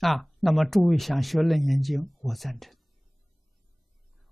啊，那么诸位想学《楞严经》，我赞成，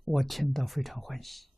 我听得非常欢喜。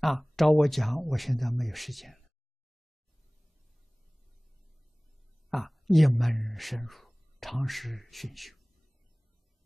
啊，找我讲，我现在没有时间了。啊，一门深入，长时熏修。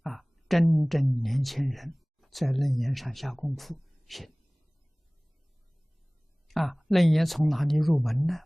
啊，真正年轻人在楞严上下功夫行。啊，楞严从哪里入门呢？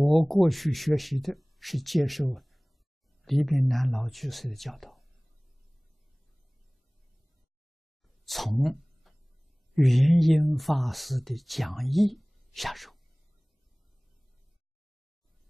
我过去学习的是接受李炳南老居士的教导，从元音法师的讲义下手。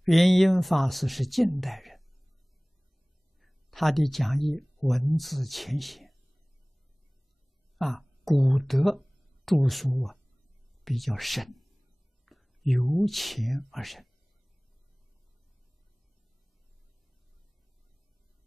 元音法师是近代人，他的讲义文字浅显，啊，古德著书啊比较深，由浅而深。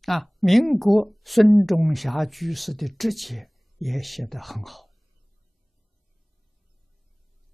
啊，民国孙中霞居士的直解也写得很好，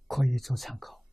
可以做参考。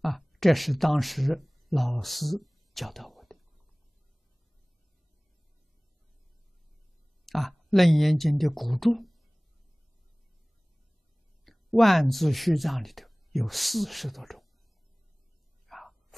啊，这是当时老师教导我的。啊，《楞严经》的古注《万字序藏》里头有四十多种。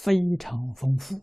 非常丰富，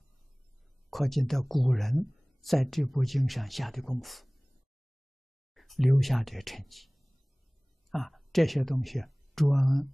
可见的古人在这部经上下的功夫，留下这成绩。啊，这些东西专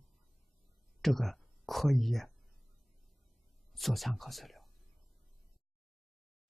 这个可以做参考资料。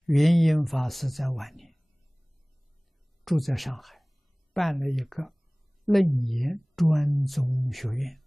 元音法师在晚年住在上海，办了一个楞严专宗学院。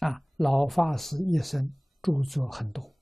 啊，老法师一生。著作很多，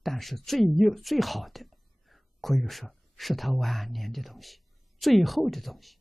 但是最优最好的，可以说是他晚年的东西，最后的东西。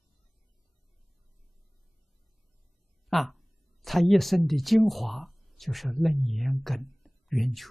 啊，他一生的精华就是《楞严跟圆觉》。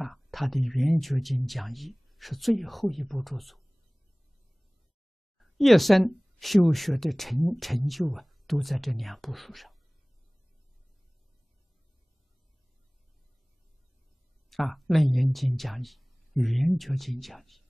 啊，他的《圆觉经》讲义是最后一部著作。一生修学的成成就啊，都在这两部书上。啊，《楞严经》讲义，《圆觉经》讲义。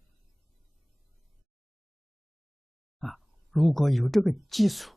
啊，如果有这个基础，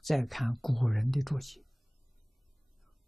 再看古人的注解，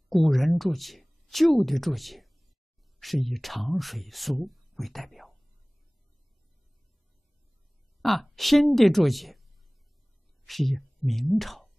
古人注解旧的注解是以长水书为代表，啊，新的注解是以明朝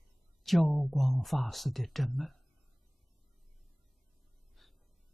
教光法师的真门。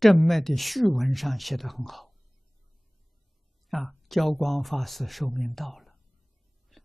正脉的序文上写的很好，啊，教光法师寿命到了，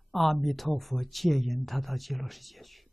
阿弥陀佛接引他到极乐世界去，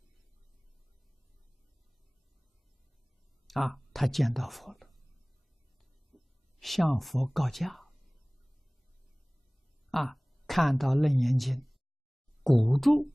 啊，他见到佛了，向佛告假，啊，看到《楞严经》古注，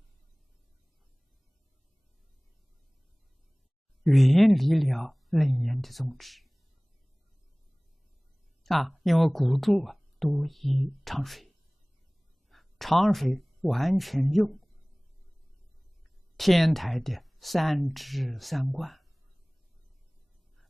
远离了楞严的宗旨。啊，因为古注啊都以长水，长水完全用天台的三支三观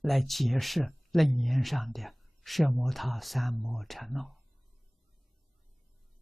来解释楞严上的摄摩他三摩禅那。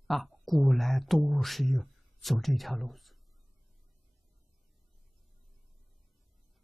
啊，古来都是有走这条路子。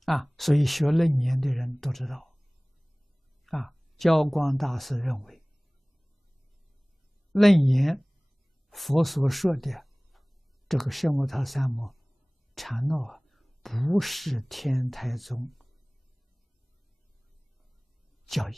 啊，所以学楞严的人都知道。啊教光大师认为，楞严佛所说的这个圣摩他三摩禅那，不是天台宗教义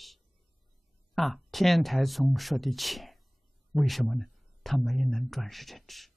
啊。天台宗说的浅，为什么呢？他没能转世成智，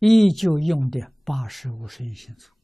依旧用的八十五十一心处，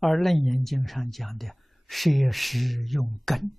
而楞严经上讲的。舍实用根，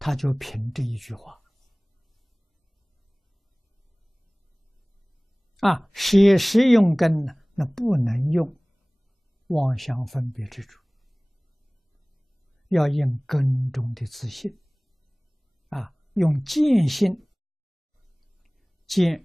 他就凭这一句话。啊，舍实用根呢，那不能用妄想分别之处，要用根中的自信。啊，用见性见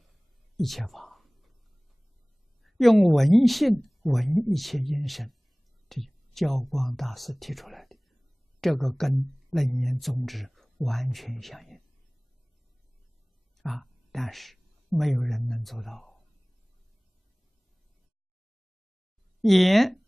一切法，用闻性闻一切音声，这教光大师提出来的，这个跟楞严宗旨完全相应啊！但是没有人能做到。眼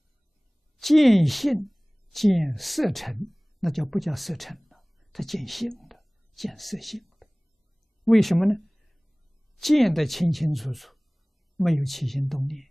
见性见色尘，那就不叫色尘了，它见性的，见色性的。为什么呢？见得清清楚楚，没有起心动念，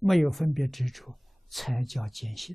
没有分别执着，才叫见性。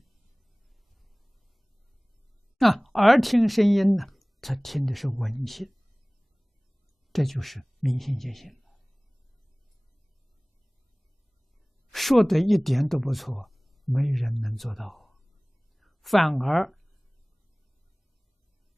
那耳听声音呢？他听的是闻性，这就是明心见性。说的一点都不错，没人能做到，反而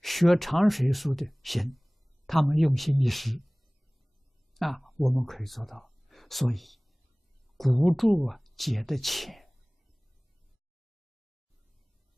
学长水书的行，他们用心一时，啊，我们可以做到。所以古注啊解的浅，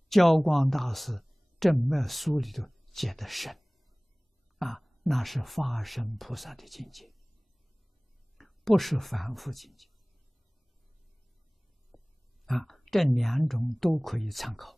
教光大师正脉书里头解的深，啊，那是法身菩萨的境界，不是凡夫境界。啊，这两种都可以参考。